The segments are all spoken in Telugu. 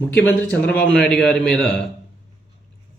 ముఖ్యమంత్రి చంద్రబాబు నాయుడు గారి మీద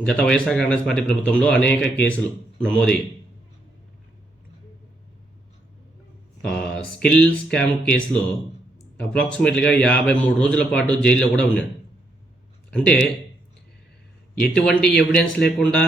గత వైఎస్ఆర్ కాంగ్రెస్ పార్టీ ప్రభుత్వంలో అనేక కేసులు నమోదయ్యాయి స్కిల్ స్కామ్ కేసులో అప్రాక్సిమేట్లీగా యాభై మూడు రోజుల పాటు జైల్లో కూడా ఉన్నాడు. అంటే ఎటువంటి ఎవిడెన్స్ లేకుండా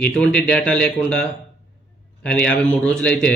ఎటువంటి డేటా లేకుండా ఆయన యాభై మూడు రోజులైతే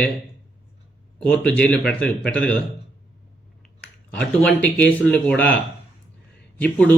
కోర్టు జైల్లో పెడత పెట్టదు కదా. అటువంటి కేసుల్ని కూడా ఇప్పుడు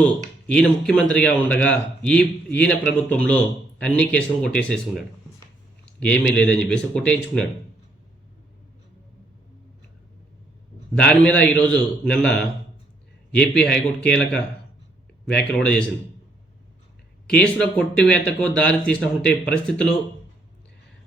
ఈయన ముఖ్యమంత్రిగా ఉండగా ఈ ఈయన ప్రభుత్వంలో అన్ని కేసులు కొట్టేసేసుకున్నాడు. ఏమీ లేదని చెప్పేసి కొట్టేయించుకున్నాడు. దాని మీద ఈరోజు నిన్న ఏపీ హైకోర్టు కీలక వ్యాఖ్యలు కూడా చేసింది. కేసుల కొట్టివేతకు దారి తీసినటువంటి పరిస్థితులు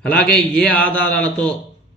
అలాగే ఏ ఆధారాలతో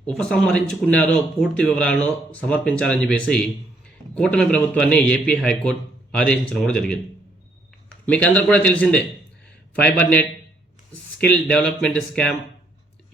ఉపసంహరించుకున్నారో పూర్తి వివరాలను సమర్పించాలని చెప్పేసి కూటమి ప్రభుత్వాన్ని ఏపీ హైకోర్టు ఆదేశించడం కూడా జరిగింది. మీకు అందరూ కూడా తెలిసిందే fibre net skill development scam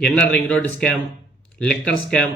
inner ring road scam liquor scam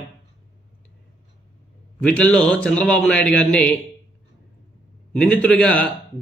వీటిల్లో చంద్రబాబు నాయుడు గారిని నిందితుడిగా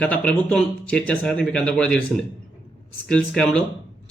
గత ప్రభుత్వం చేర్చిన సంగతి మీకు అందరూ కూడా తెలిసిందే. స్కిల్ స్కామ్లో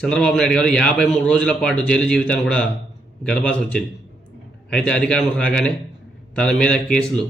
చంద్రబాబు నాయుడు గారు యాభై మూడు రోజుల పాటు జైలు జీవితాన్ని కూడా గడపాల్సి వచ్చింది. అయితే అధికారంలోకి రాగానే తన మీద కేసులు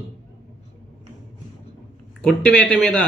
కొట్టివేత మీద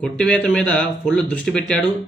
కొట్టివేత మీద ఫుల్ దృష్టి పెట్టాడు.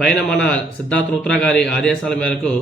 పైన మన సిద్ధార్థ రుత్రా గారి ఆదేశాల మేరకు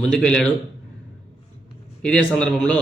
ముందుకు వెళ్ళాడు. ఇదే సందర్భంలో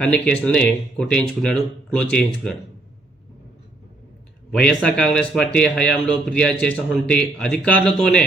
అన్ని కేసులని కొట్టేయించుకున్నాడు క్లోజ్ చేయించుకున్నాడు. వైఎస్ఆర్ కాంగ్రెస్ పార్టీ హయాంలో ఫిర్యాదు చేసినటువంటి అధికారులతోనే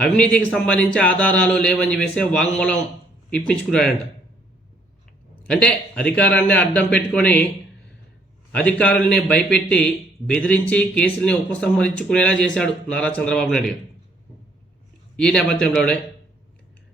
అవినీతికి సంబంధించి ఆధారాలు లేవని చెప్పేసి వాంగ్మూలం ఇప్పించుకున్నాడంట. అంటే అధికారాన్ని అడ్డం పెట్టుకొని అధికారుల్ని భయపెట్టి బెదిరించి కేసుల్ని ఉపసంహరించుకునేలా చేశాడు నారా చంద్రబాబు నాయుడు గారు. ఈ నేపథ్యంలోనే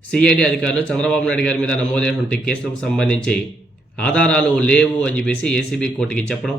సిఐడి అధికారులు చంద్రబాబు నాయుడు గారి మీద నమోదైనటువంటి కేసులకు సంబంధించి ఆధారాలు లేవు అని చెప్పేసి ఏసీబీ కోర్టుకి చెప్పడం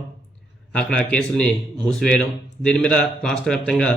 అక్కడ ఆ కేసుల్ని మూసివేయడం దీని మీద రాష్ట్ర వ్యాప్తంగా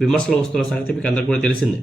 విమర్శలు వస్తున్న సంగతి మీకు అందరికీ కూడా తెలిసింది.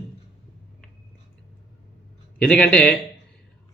ఎందుకంటే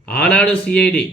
ఆనాడు సిఐడి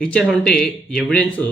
ఇచ్చినటువంటి ఎవిడెన్స్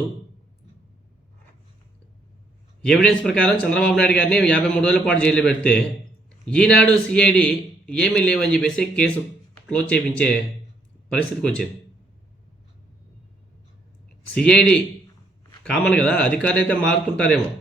ఎవిడెన్స్ ప్రకారం చంద్రబాబు నాయుడు గారిని యాభై మూడు రోజుల పాటు జైలు పెడితే ఈనాడు సిఐడి ఏమీ లేవని చెప్పేసి కేసు క్లోజ్ చేయించే పరిస్థితికి వచ్చింది. సిఐడి కామన్ కదా అధికారులు అయితే మారుతుంటారేమో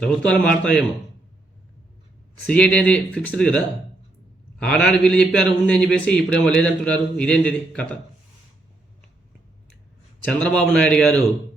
ప్రభుత్వాలు మారుతాయేమో. సిఐడి అనేది ఫిక్స్డ్ కదా. ఆనాడు వీళ్ళు చెప్పారు ఉంది అని చెప్పేసి ఇప్పుడేమో లేదంటున్నారు. ఇదేంటిది కథ? చంద్రబాబు నాయుడు గారు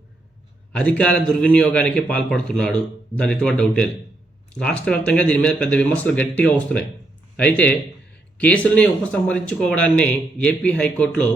అధికార దుర్వినియోగానికి పాల్పడుతున్నాడు. దాని ఎటువంటి డౌటే రాష్ట్ర వ్యాప్తంగా దీని మీద పెద్ద విమర్శలు గట్టిగా వస్తున్నాయి. అయితే కేసుల్ని ఉపసంహరించుకోవడాన్ని ఏపీ హైకోర్టులో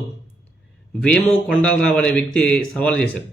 వేము కొండలరావు అనే వ్యక్తి సవాల్ చేశారు.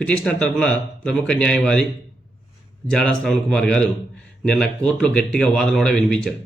పిటిషనర్ తరపున ప్రముఖ న్యాయవాది జాడా శ్రవణ్ కుమార్ గారు నిన్న కోర్టులో గట్టిగా వాదన కూడా వినిపించారు.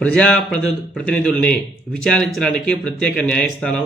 ప్రజా ప్రతి ప్రతినిధుల్ని విచారించడానికి ప్రత్యేక న్యాయస్థానం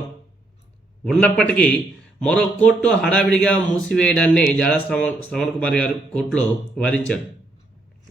ఉన్నప్పటికీ మరో కోర్టు హడావిడిగా మూసివేయడాన్ని జాడా శ్రవణ్ శ్రవణ్ కుమార్ గారు కోర్టులో వారించారు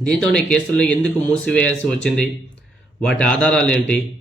దీంతోనే కేసులను ఎందుకు మూసివేయాల్సి వచ్చింది? వాటి ఆధారాలు ఏంటి?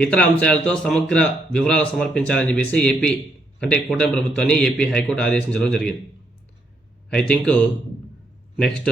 ఇతర అంశాలతో సమగ్ర వివరాలు సమర్పించాలని చెప్పేసి ఏపీ అంటే కూటమి ప్రభుత్వాన్ని ఏపీ హైకోర్టు ఆదేశించడం జరిగింది. ఐ థింక్ నెక్స్ట్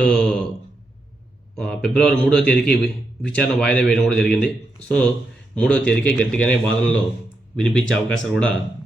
ఫిబ్రవరి మూడో తేదీకి వి- విచారణ వాయిదా వేయడం కూడా జరిగింది. సో మూడో తేదీకి గట్టిగానే వాదనలో వినిపించే అవకాశాలు కూడా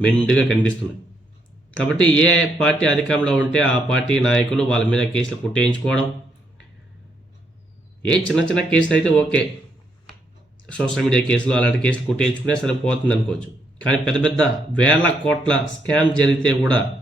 మెండుగా కనిపిస్తున్నాయి. కాబట్టి ఏ పార్టీ అధికారంలో ఉంటే ఆ పార్టీ నాయకులు వాళ్ళ మీద కేసులు కుట్టేయించుకోవడం ఏ చిన్న చిన్న కేసులు అయితే ఓకే. సోషల్ మీడియా కేసులు అలాంటి కేసులు కుట్టేయించుకునే సరిపోతుంది అనుకోవచ్చు. కానీ పెద్ద పెద్ద వేల కోట్ల స్కామ్ జరిగితే కూడా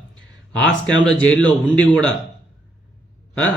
ఆ స్కామ్లో జైల్లో ఉండి కూడా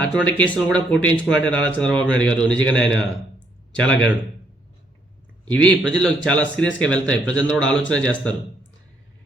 అటువంటి కేసులు కూడా కొట్టేయించుకున్నట్టే నారా చంద్రబాబు నాయుడు గారు. నిజంగానే ఆయన చాలా గరుడు. ఇవి ప్రజల్లోకి చాలా సీరియస్గా వెళ్తాయి. ప్రజలందరూ కూడా ఆలోచన చేస్తారు.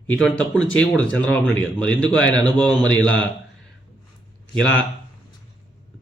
ఇటువంటి తప్పులు చేయకూడదు చంద్రబాబు నాయుడు గారు. మరి ఎందుకు ఆయన అనుభవం మరి ఇలా ఇలా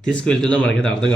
తీసుకువెళ్తుందో మనకైతే అర్థం కాదు